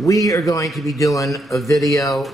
we are going to be doing a video.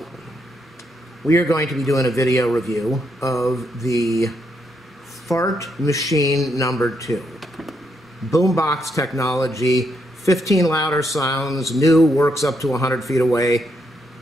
We are going to be doing a video review of the Fart Machine Number Two, boombox technology, 15 louder sounds, new, works up to 100 feet away,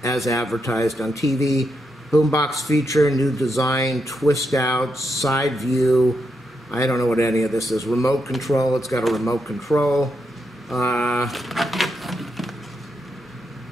as advertised on TV. Boombox feature, new design, twist out, side view. I don't know what any of this is. Remote control. It's got a remote control. Uh,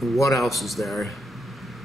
what else is there?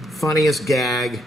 Funniest gag,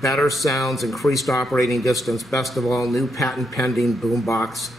better sounds, increased operating distance, best of all, new patent pending boombox,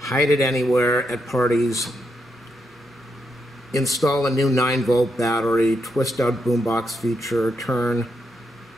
hide it anywhere at parties, install a new 9 volt battery, twist out boombox feature, turn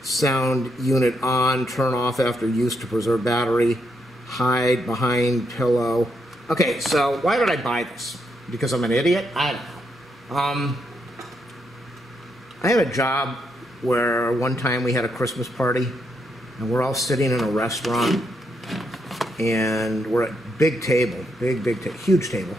sound unit on, turn off after use to preserve battery, hide behind pillow. Okay, so why did I buy this? Because I'm an idiot? I don't know. Um, I had a job where one time we had a Christmas party and we're all sitting in a restaurant and we're at big table, big, big, ta- huge table.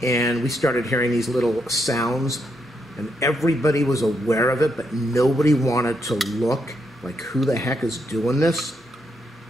And we started hearing these little sounds and everybody was aware of it, but nobody wanted to look like who the heck is doing this.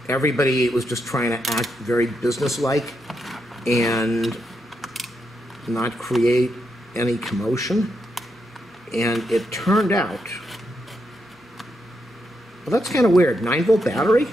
Everybody was just trying to act very businesslike and not create any commotion. And it turned out, well, that's kind of weird. Nine volt battery?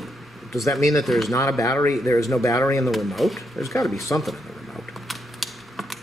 Does that mean that there's not a battery? There is no battery in the remote? There's got to be something in the remote.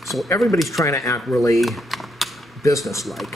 So everybody's trying to act really businesslike.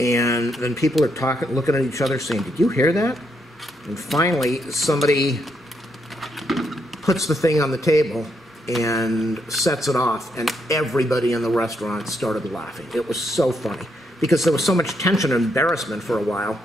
And then people are talking, looking at each other, saying, Did you hear that? And finally, somebody puts the thing on the table and sets it off, and everybody in the restaurant started laughing. It was so funny because there was so much tension and embarrassment for a while.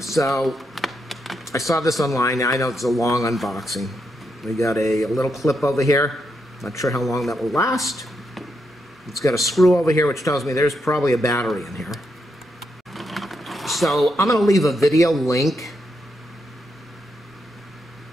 So I saw this online. I know it's a long unboxing. We got a, a little clip over here. Not sure how long that will last. It's got a screw over here, which tells me there's probably a battery in here. So I'm going to leave a video link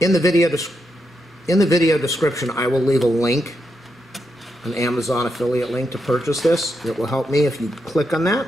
in the video des- in the video description. I will leave a link, an Amazon affiliate link to purchase this. It will help me if you click on that.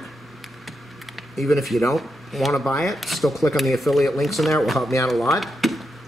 Even if you don't want to buy it, still click on the affiliate links in there. It will help me out a lot.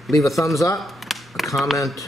Leave a thumbs up, a comment,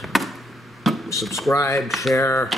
subscribe, share,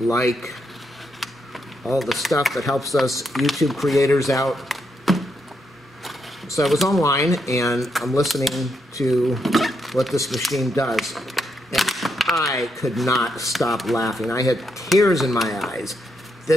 like, all the stuff that helps us YouTube creators out. So I was online and I'm listening to what this machine does. And I could not stop laughing. I had tears in my eyes.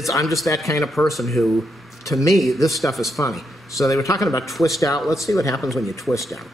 I'm just that kind of person who, to me, this stuff is funny. So they were talking about twist out. Let's see what happens when you twist out.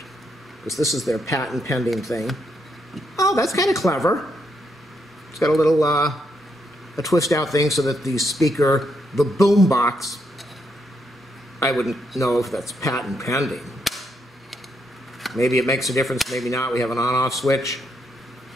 Because this is their patent pending thing. Oh, that's kind of clever. It's got a little uh, a twist out thing so that the speaker, the boom box, I wouldn't know if that's patent pending. Maybe it makes a difference, maybe not. We have an on off switch.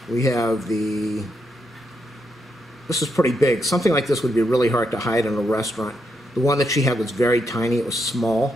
We have the. This is pretty big. Something like this would be really hard to hide in a restaurant. The one that she had was very tiny, it was small,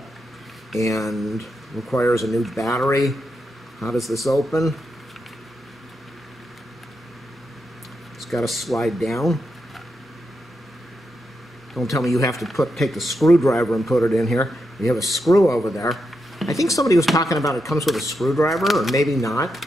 and requires a new battery. How does this open? It's got to slide down. Don't tell me you have to put take the screwdriver and put it in here. We have a screw over there. I think somebody was talking about it comes with a screwdriver, or maybe not.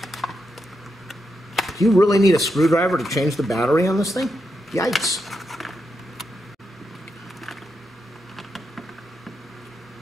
Do you really need a screwdriver to change the battery on this thing? Yikes.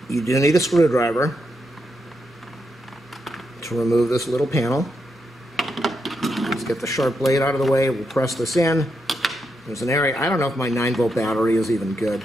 You do need a screwdriver to remove this little panel. Let's get the sharp blade out of the way. We'll press this in. There's an area, I don't know if my 9 volt battery is even good.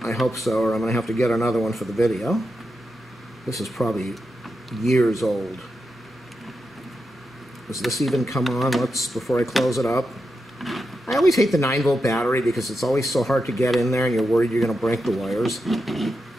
I hope so, or I'm going to have to get another one for the video. This is probably years old. Does this even come on? Let's, before I close it up. I always hate the 9 volt battery because it's always so hard to get in there and you're worried you're going to break the wires.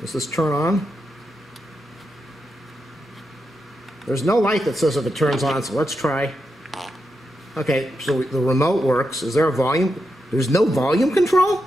Does this turn on? There's no light that says if it turns on, so let's try. Okay, so the remote works. Is there a volume? There's no volume control?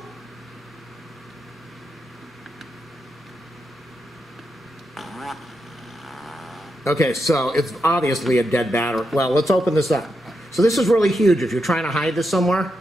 Okay, so it's obviously a dead battery. Well, let's open this up. So this is really huge if you're trying to hide this somewhere.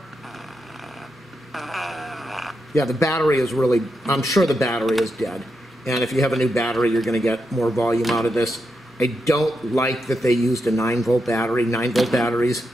Yeah, the battery is really, I'm sure the battery is dead. And if you have a new battery, you're going to get more volume out of this. I don't like that they used a 9 volt battery. 9 volt batteries,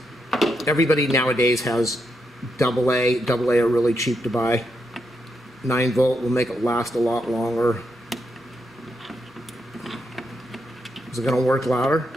everybody nowadays has double A. Double A are really cheap to buy. 9 volt will make it last a lot longer. Is it going to work louder?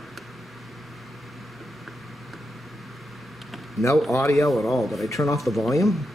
No audio at all. Did I turn off the volume?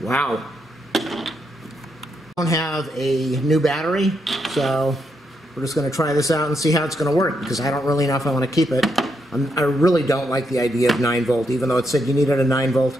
Wow. I don't have a new battery, so we're just going to try this out and see how it's going to work because I don't really know if I want to keep it. I'm, i really don't like the idea of 9 volt, even though it said you needed a 9 volt.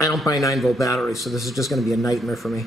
I don't buy 9 volt batteries, so this is just going to be a nightmare for me.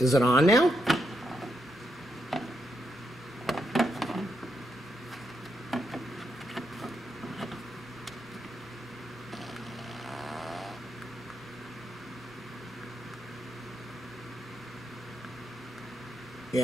Is it on now?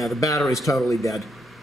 Yeah, the battery's totally dead.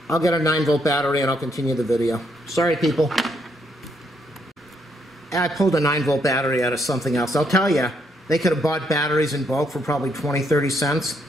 I'll get a 9 volt battery and I'll continue the video. Sorry, people. I pulled a 9 volt battery out of something else. I'll tell you, they could have bought batteries in bulk for probably 20, 30 cents,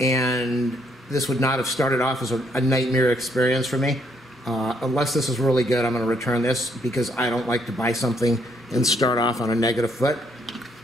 and this would not have started off as a, a nightmare experience for me. Uh, unless this is really good, I'm going to return this because I don't like to buy something and start off on a negative foot.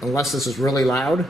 Unless this is really loud,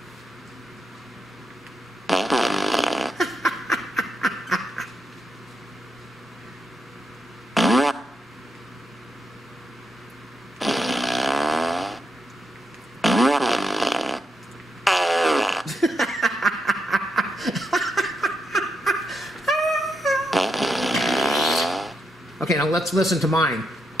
Okay, now let's listen to mine.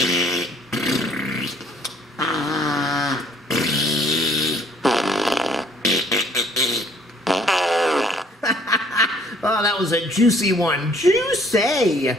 oh, that was a juicy one. Juicy!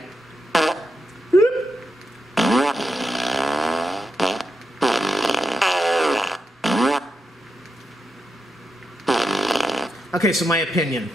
Okay, so my opinion.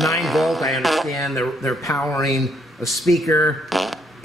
9 volt, I understand they're, they're powering a speaker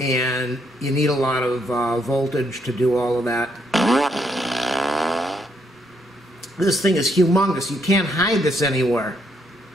and you need a lot of uh, voltage to do all of that. This thing is humongous. You can't hide this anywhere.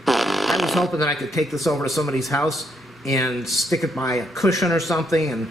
I was hoping that I could take this over to somebody's house and stick it by a cushion or something and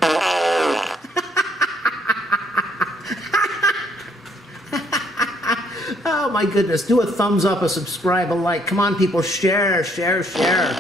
Oh my goodness, do a thumbs up, a subscribe, a like. Come on people, share, share, share.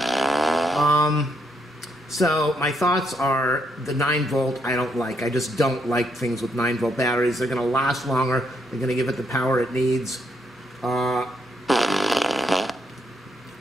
Um so my thoughts are the 9 volt I don't like. I just don't like things with 9 volt batteries. They're going to last longer. They're going to give it the power it needs. Uh,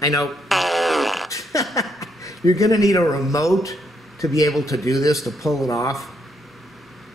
I know you're going to need a remote to be able to do this, to pull it off.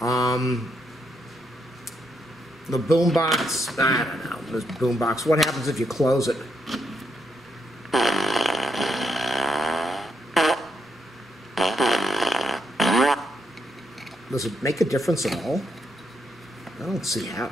Um, the boombox, I don't know, this boombox, what happens if you close it? Does it make a difference at all? I don't see how.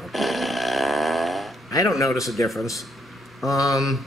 I don't notice a difference. Um,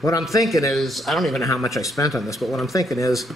what I'm thinking is, I don't even know how much I spent on this, but what I'm thinking is,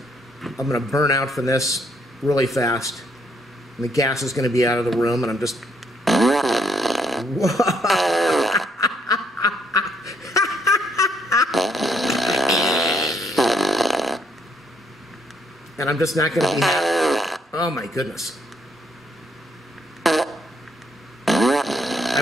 I'm going to burn out from this really fast. And the gas is going to be out of the room, and I'm just. and I'm just not going to be. Oh my goodness. I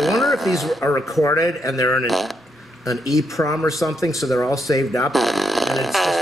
wonder if these are recorded and they're in an, an EEPROM or something, so they're all saved up, and it's just,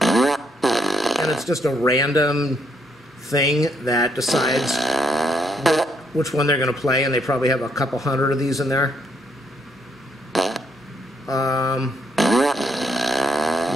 and it's just a random thing that decides which one they're going to play, and they probably have a couple hundred of these in there. Um,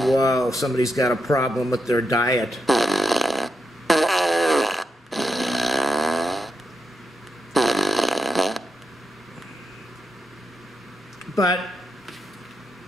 whoa, somebody's got a problem with their diet. But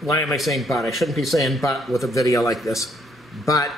why am I saying but? I shouldn't be saying but with a video like this. But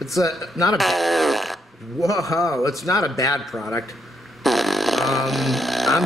it's a not a whoa, it's not a bad product. Um, I'm,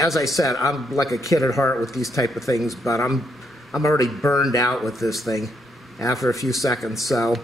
as I said, I'm like a kid at heart with these type of things, but I'm, I'm already burned out with this thing after a few seconds, so.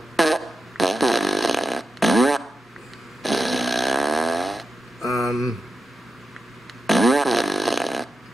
Um,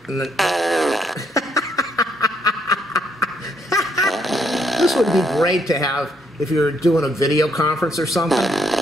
and then, this would be great to have if you were doing a video conference or something.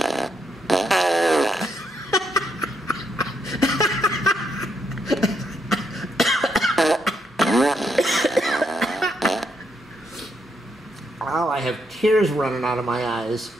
Oh, I have tears running out of my eyes.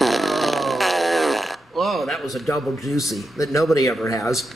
Oh, Whoa, that was a double juicy that nobody ever has.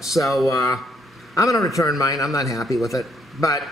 So, uh, I'm going to return mine. I'm not happy with it, but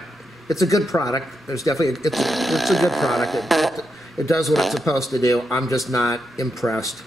it's a good product. There's definitely it's it's a good product. It, it, does what it's supposed to do. I'm just not impressed.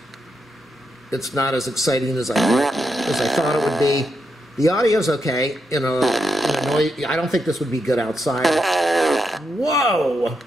It's not as exciting as I as I thought it would be. The audio's okay in a, I don't think this would be good outside. Whoa!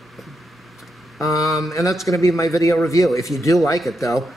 Um, and that's going to be my video review. If you do like it, though,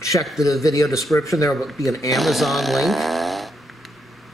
check the video description. There will be an Amazon link,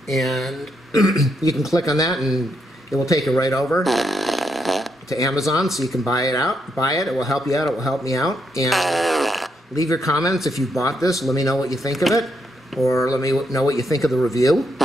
and you can click on that, and it will take you right over to Amazon, so you can buy it out. Buy it. It will help you out. It will help me out. And leave your comments if you bought this. Let me know what you think of it, or let me know what you think of the review.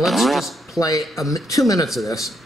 And let's just play a, two minutes of this.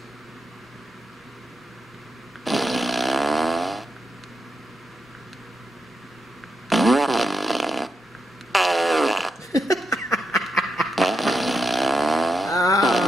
Ah.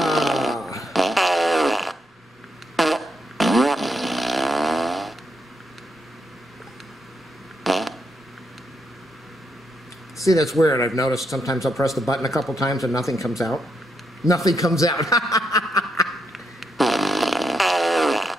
See, that's weird. I've noticed sometimes I'll press the button a couple times and nothing comes out. Nothing comes out.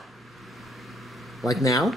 like now.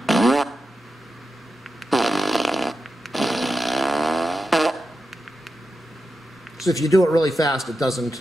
So if you do it really fast, it doesn't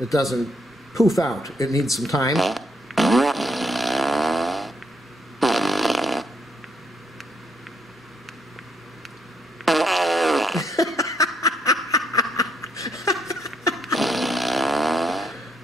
it doesn't poof out. It needs some time.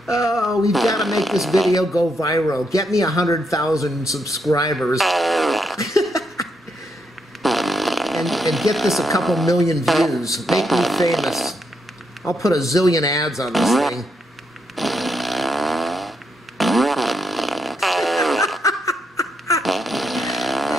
Oh, we've got to make this video go viral. Get me a hundred thousand subscribers. and, and get this a couple million views. Make me famous. I'll put a zillion ads on this thing.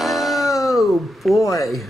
oh boy.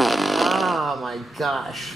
Oh my gosh.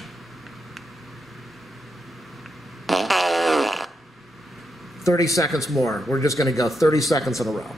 Thirty seconds more. We're just going to go thirty seconds in a row.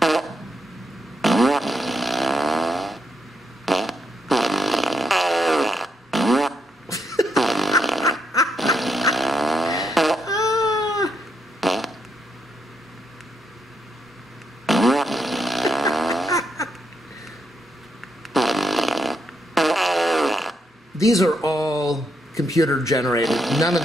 These are all computer generated. None of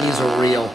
these are real.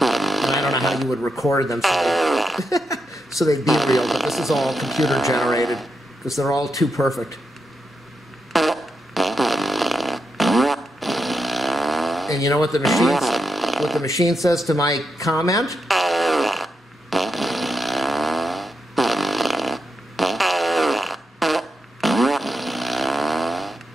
And I don't know how you would record them so, so they'd be real, but this is all computer generated because they're all too perfect. And you know what the machine what the machine says to my comment?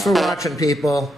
Thanks for watching, people.